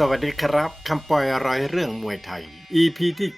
สวัสดีครับคำปล่อยร้อยเรื่องมวยไทย EP ที่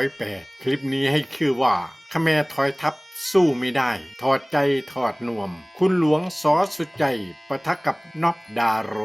708คลิปนี้ให้ชื่อว่าขแมถอยทับสู้ไม่ได้ ถอดใจถอดนวม คุณหลวงสอสุดใจปะทะกับน็อกดาโร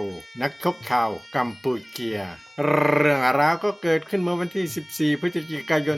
นักชกชาวกัมพูเชีย เรื่องราวก็เกิดขึ้นเมื่อวันที่ 14 พฤศจิกายน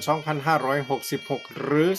2566 หรือ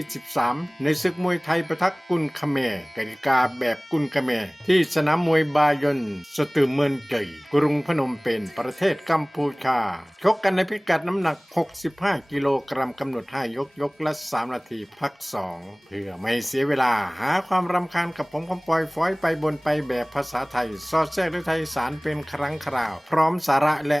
2023 ในศึกมวยไทยประทักกุนคเมกติกาแบบกุนคเม ที่สนามมวยบายอนสตือเมืองเจยกรุงพนมเปญประเทศกัมพูชา ชกกันในพิกัดน้ำหนัก 65 กิโลกรัมกำหนด 5 ยกยกละ 3 นาทีพัก 2 เพื่อไม่เสียเวลาหาความรำคาญกับผมคำปล่อยฟอยไปบนไปแบบภาษาไทยสอดแทรกด้วยไทยสารเป็นครั้งคราว พร้อมสาระและ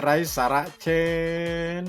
ไร้สาระเช่น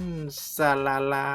สลาลา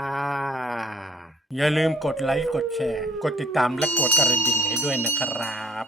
อย่าลืมกดไลค์กดแชร์ กดติดตามและกดกระดิ่งให้ด้วยนะครับ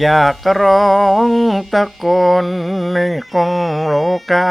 อยากร้องตะโกนในกองโลกา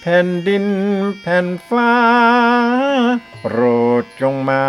แผ่นดินแผ่นฟ้า โปรดจงมา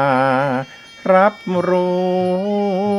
รับรู้ข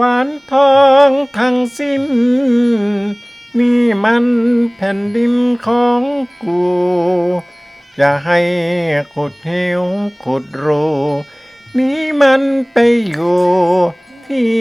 วานทองทั้งสิ้น นี่มันแผ่นดินของกูจะให้ขุดเหวขุดรูนี่มันไปอยู่ที่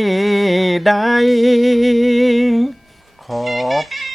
ใด ขอ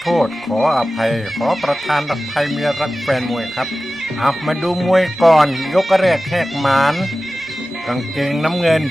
โทษขออภัย ขอประทานอภัยเมียรักแฟนมวยครับเอามาดูมวยก่อน ยกแรกแหกหมาน กางเกงน้ำเงิน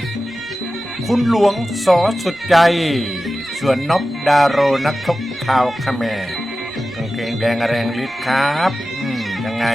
คุณหลวงสอสุดใจ ส่วนนบดาโรนักชกชาวคาเขมรกางเกงแดงแรงฤทธิ์ครับอืมยังไง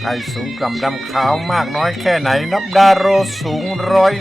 ใครสูงกล่ำดำขาวมากน้อยแค่ไหนนบดาโรสูงร้อย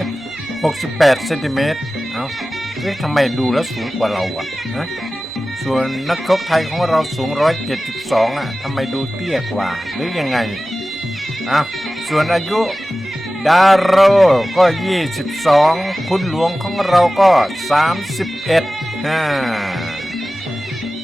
หกสิบแปดเซนติเมตรเอ้าเฮ้ยทำไมดูแล้วสูงกว่าเราอะฮะส่วนนักชกไทยของเราสูงร้อยเจ็ดสิบสองอะทำไมดูเตี้ยกว่า หรือยังไงอะส่วนอายุ ดาโรก็ 22 คุณหลวงของเราก็ 31ฮ่า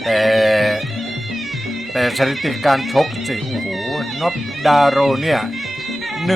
แต่แต่สถิติการชกสิโอ้โหนบดาโรเนี่ย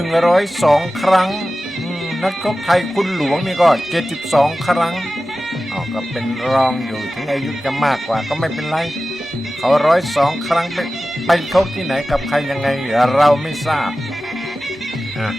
102 ครั้ง นักชกไทยคุณหลวงนี่ก็ 72 ครั้งเอาก็เป็นรองอยู่ถึงอายุจะมากกว่าก็ไม่เป็นไร เขาร้อยสองครั้งไปไปชกที่ไหนกับใครยังไงเราไม่ทราบอะ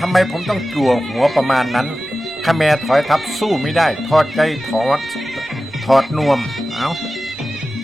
ทำไมผมต้องจั่วหัวประมาณนั้นขแมถอยทับสู้ไม่ได้ ทอดใจถอดถอดนวม เอา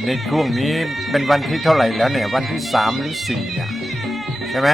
ในช่วงนี้เป็นวันที่เท่าไหร่แล้วเนี่ย วันที่สามหรือสี่เนี่ยใช่ไหม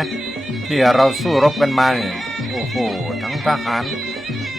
ที่เราสู้รบกันมาเนี่ยโอ้โห ทั้งทหาร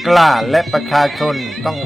กล้าและประชาชนต้อง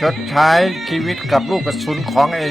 ชดใช้ชีวิตกับลูกกระสุนของไอ้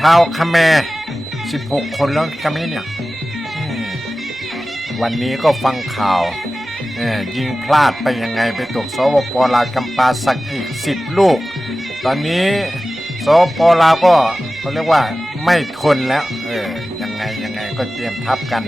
ชาวคแม16 คนแล้วใช่ไหมเนี่ย วันนี้ก็ฟังข่าว ยิงพลาดไปยังไงไปตกสวปลาวกำปาสักอีกสิบลูก ตอนนี้สวปลาวก็เขาเรียกว่าไม่ทนแล้วเออยังไงยังไงก็เตรียมทับกัน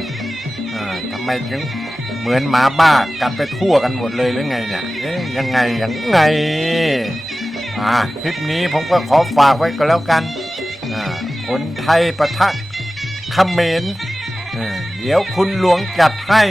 เออทำไมถึงเหมือนหมาบ้ากัดไปทั่วกันหมดเลยหรือไงเนี่ยเอ๊ยยังไงยังไงอ่าคลิปนี้ผมก็ขอฝากไว้ก็แล้วกันอ่าคนไทยประทะเขมรเออเดี๋ยวคุณหลวงจัดให้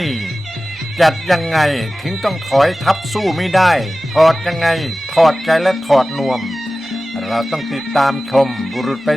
จัดยังไงถึงต้องถอยทับสู้ไม่ได้ ถอดยังไง ถอดใจและถอดนวม เราต้องติดตามชมบุรุษไป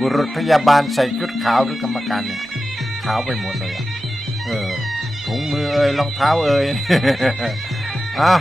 บุรุษพยาบาลใส่ชุดขาวหรือกรรมการเนี่ยขาวไปหมดเลยอะเออถุงมือเอ่ยรองเท้าเอ่ยอะ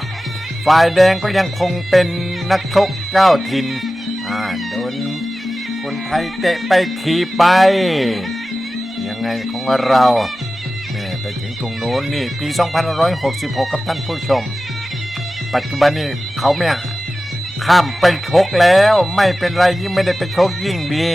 ฝ่ายแดงก็ยังคงเป็นนักชกเจ้าถิ่นอ่าโดนคนไทยเตะไปทีไป ยังไงของเรา ไปถึงตรงโน้นนี่ปี 2566กับท่านผู้ชม ปัจจุบันนี้เขาไม่ข้ามไปชกแล้วไม่เป็นไรยิ่งไม่ได้ไปชกยิ่งดี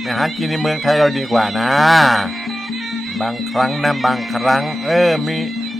ไปหากินในเมืองไทยเราดีกว่านะ บางครั้งนะบางครั้ง เออมี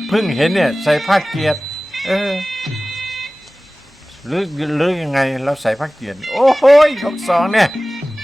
เพิ่งเห็นเนี่ยใส่ผ้าเกียรติเออหรือหรือยังไงเราใส่ผ้าเกียรติโอ้โหยกสองเนี่ย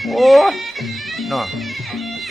โอ้ยเนาะ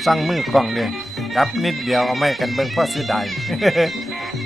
สั่งมือกล้องเลย จับนิดเดียวเอาไม่กันเบิ้งพ่อซื้อได้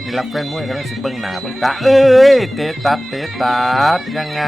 นี่รับเป็นมวยกันสิเบิ้งหนาเบิ้งตาเอ้ยเตะตัดเตะตัดยังไง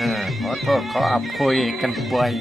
อขอโทษขออภัยกันป่วย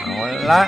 เอาละ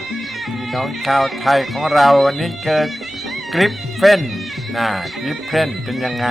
พี่น้องชาวไทยของเราวันนี้เกิดกริปเฟนนะกริปเฟนเป็นยังไง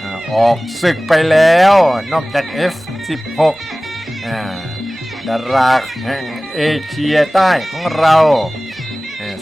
อ่าออกศึกไปแล้ว นอกจาก F16 อ่าดาราแห่งเอเชียใต้ของเรา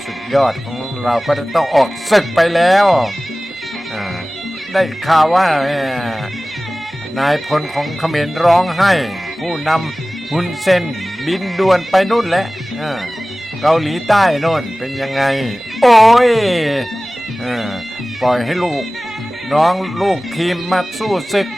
สุดยอดของเราก็จะต้องออกศึกไปแล้ว ได้ข่าวว่านายพลของเขมรร้องไห้ ผู้นำฮุนเซนบินด่วนไปนู่นแหละเกาหลีใต้โน่นเป็นยังไง โอ้ยอปล่อยให้ลูกน้องลูกทีมมาสู้ศึก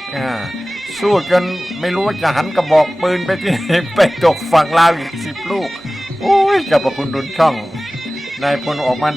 สู้จนไม่รู้ว่าจะหันกระบอกปืนไปที่ไหนไปตกฝั่งลาวอีกสิบลูก โอ้ยเจ้าประคุณดุลช่อง นายพลออกมา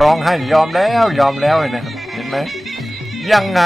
ร้องไห้ยอมแล้วยอมแล้วเนะเห็นไหมยังไง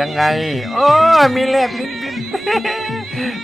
ยังไงโอ้มีแลบลิ้นบิน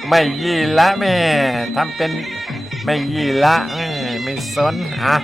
ไม่ยี่ละแม่ทำเป็นไม่ยี่ละไม่สนอะ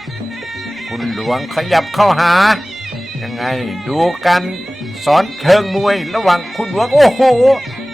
คุณหลวงขยับเข้าหา ยังไงดูกันสอนเชิงมวยระหว่างคุณหลวง โอ้โห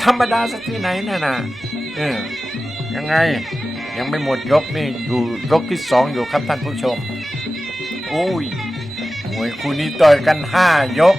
ธรรมดาสักที่ไหนน่ะนะเออยังไงยังไม่หมดยกนี่อยู่ยกที่สองอยู่ครับท่านผู้ชม อ้ยมวยคู่นี้ต่อยกันห้ายก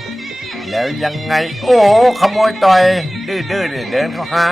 แล้วยังไง โอ้ขโมยต่อย ดื้อๆเนี่ยเดินเข้าหา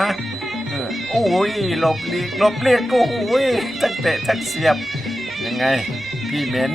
ออโอ้ยหลบหลีกหลบเลียกโอ้โหทั้งเตะทั้งเสียบ ยังไง พี่เหม็น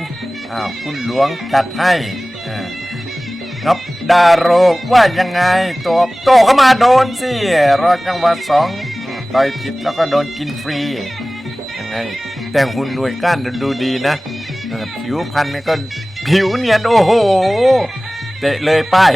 อ้าวคุณหลวงจัดให้นบดาโรว่ายังไงตัวโตเข้ามาโดนสิรอจังหวะสองต่อยผิดแล้วก็โดนกินฟรียังไง แต่หุ่นหน่วยก้านดูดีนะ ผิวพันธุ์นี่ก็ผิวเนียนโอ้โหเตะเลยป้าย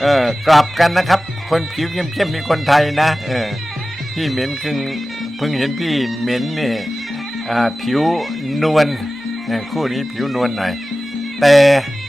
เออกลับกันนะครับ คนผิวเข้มๆนี่คนไทยนะเออพี่เหม็นคึงเพิ่งเห็นพี่เหม็นเนี่ยอ่าผิวนวลคู่นี้ผิวนวลหน่อย แต่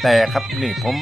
แต่ครับนี่ผม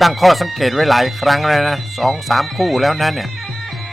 ตั้งข้อสังเกตไว้หลายครั้งแล้วนะสองสามคู่แล้วนะเนี่ย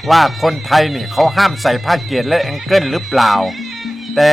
ว่าคนไทยนี่เขาห้ามใส่ผ้าเกศและแองเกิลหรือเปล่า แต่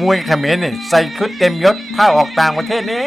มวยเขมรเนี่ยใส่ชุดเต็มยศถ้าออกต่างประเทศนี่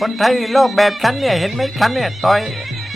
คนไทยโลกแบบฉันเนี่ยเห็นไหมฉันเนี่ยต่อย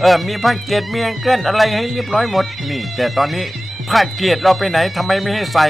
เออมีผ้าเกศมีแองเกิลอะไรให้เรียบร้อยหมดนี่ แต่ตอนนี้ผ้าเกศเราไปไหนทำไมไม่ให้ใส่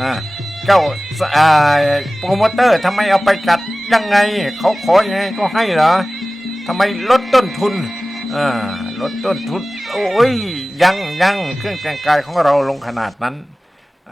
อ่าเจ้าโปรโมเตอร์ทำไมเอาไปกัดยังไง เขาขอยังไงก็ให้เหรอทำไมลดต้นทุนอ่าลดต้นทุนโอ้ยยังยังเครื่องแต่งกายของเราลงขนาดนั้น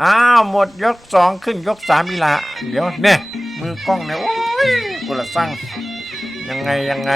อ้าวหมดยกสองขึ้นยกสามอีละเดี๋ยวเนี่ยมือกล้องเนี่ยโอ้ยกุละสั่งยังไงยังไง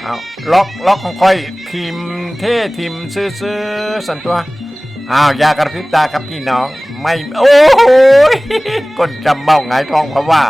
เอาล็อกล็อกของค่อยทีมเท่ทีมซื้อซื้อสันตัวอ้าวยากระพริบตาครับพี่น้องไม่โอ้โหก้นจำเบ้าหงายท้องเพราะว่า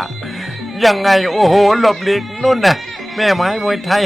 ยังไงโอ้โหหลบหลีกนุ่นน่ะแม่ไม้มวยไทย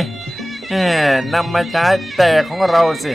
แหมนำมาใช้แต่ของเราสิ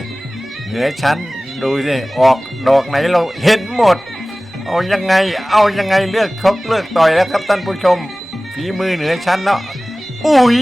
เหนือชั้นดูสิออกดอกไหนเราเห็นหมด เอายังไงเอายังไงเลือกชกเลือกต่อยแล้วครับท่านผู้ชมฝีมือเหนือชั้นแล้วอุ้ย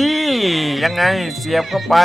ยังไงเสียบเข้าไป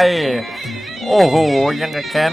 โอ้โหยังกระแค้น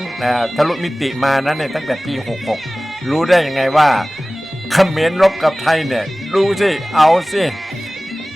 ทะลุมิติมานะเนี่ยตั้งแต่ปี 66 รู้ได้ยังไงว่าเขมรรบกับไทยเนี่ยดูสิเอาสิ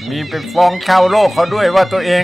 มีไปฟ้องชาวโลกเขาด้วยว่าตัวเอง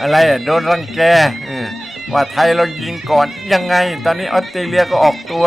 อะไรโดนรังแกออ ว่าไทยเรายิงก่อนยังไง ตอนนี้ออสเตรเลียก็ออกตัว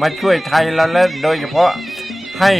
มาช่วยไทยเราแล้วโดยเฉพาะให้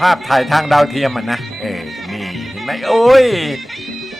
ภาพถ่ายทางดาวเทียมอะนะเออนี่เห็นไหมโอ้ย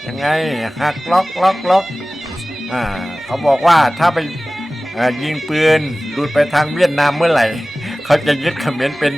ยังไงหักล็อกล็อกล็อกอ่าเขาบอกว่าถ้าไปยิงปืนหลุดไปทางเวียดนามเมื่อไหร่ เขาจะยึดเขมรเป็น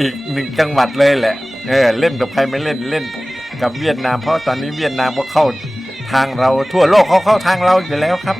อีกหนึ่งจังหวัดเลยแหละเออเล่นกับใครไม่เล่นเล่นกับเวียดนาม เพราะตอนนี้เวียดนามก็เข้าทางเราทั่วโลกเขาเข้าทางเราอยู่แล้วครับ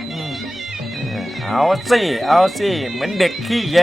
เอาสิเอาสิเหมือนเด็กขี้แย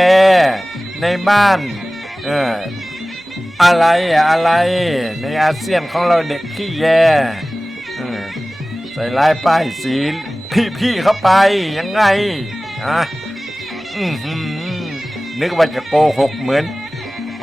ในบ้านเอออะไรอะไรในอาเซียนของเราเด็กขี้แยใส่ลายป้ายสีพี่พี่เข้าไปยังไงอะอนึกว่าจะโกหกเหมือน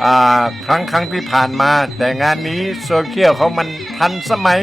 อ่าครั้งครั้งที่ผ่านมา แต่งานนี้โซเชียลเขามันทันสมัย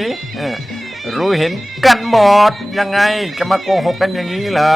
รู้เห็นกันหมดยังไงจะมาโกหกกันอย่างนี้เหรอ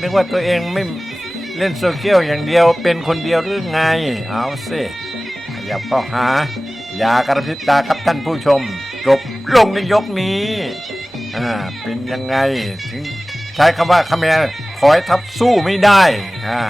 นึกว่าตัวเองไม่เล่นโซเชียลอย่างเดียวเป็นคนเดียวหรือไง เอาสิขยับเข้าหา อย่ากระพริบตาครับท่านผู้ชม จบลงในยกนี้อ่าเป็นยังไงถึงใช้คำว่าคาเมรถอยทับสู้ไม่ได้อ่า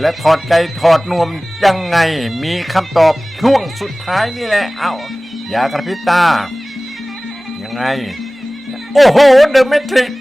และถอดใจถอดนวมยังไง มีคำตอบช่วงสุดท้ายนี่แหละ เอาอย่ากระพริบตา ยังไง โอ้โหเดอะเมทริก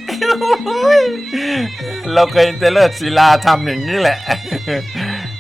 เราเคยเห็นแต่เลิศศิลาทำอย่างนี้แหละ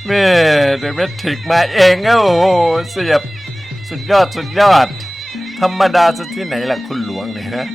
แม่เดเมทริกมาเองอะโอ้โหเสียบสุดยอดสุดยอด ธรรมดาซะที่ไหนล่ะคุณหลวงเนี่ยนะ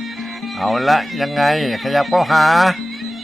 เอาละยังไงขยับเข้าหา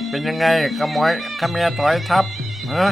เป็นยังไงขโมยขเมียถอยทับฮะ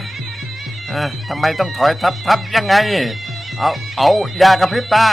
ทำไมต้องถอยทับทับยังไง เอาเอายากระพริบตา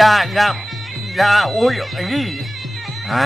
ยายายาอุ้ยไอ้นี่ฮะ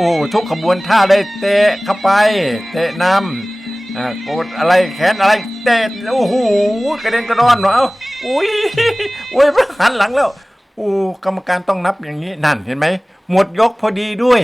อ้ทุกขบวนท่าได้เตะเข้าไป เตะนำอ่ากดอะไรแขนอะไรเตะโอ้โหกระเด็นกระดอนเอ้าอุ้ยอุ้ยหันหลังแล้วโอ้กรรมการต้องนับอย่างนี้นั่นเห็นไหมหมดยกพอดีด้วย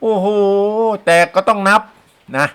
โอ้โหแต่ก็ต้องนับนะ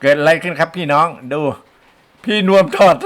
เกิดอะไรขึ้นครับพี่น้องดู พี่นวมถอด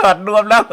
ถอดนวมแล้ว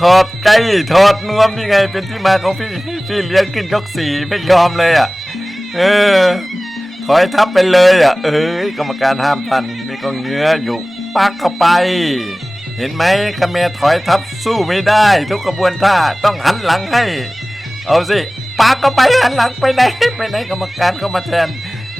ถอดไกถอดนวมนี่ไง เป็นที่มาของพี่พี่เลี้ยงขึ้นยกสี่ไม่ยอมเลยอะ เออถอยทับไปเลยอะ เอ้ยกรรมการห้ามทันนี่ก็เงื้ออยู่ปักเข้าไป เห็นไหมคาเมถอยทับสู้ไม่ได้ ทุกกระบวนท่าต้องหันหลังให้ เอาสิปากก็ไปหันหลังไปไหนไปไหนกรรมการเข้ามาแทน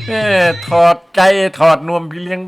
เออถอดใจถอดนวมพี่เลี้ยง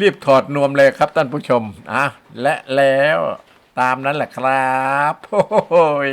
รีบถอดนวมเลยครับท่านผู้ชมอะและแล้วตามนั้นแหละครับโอ้ย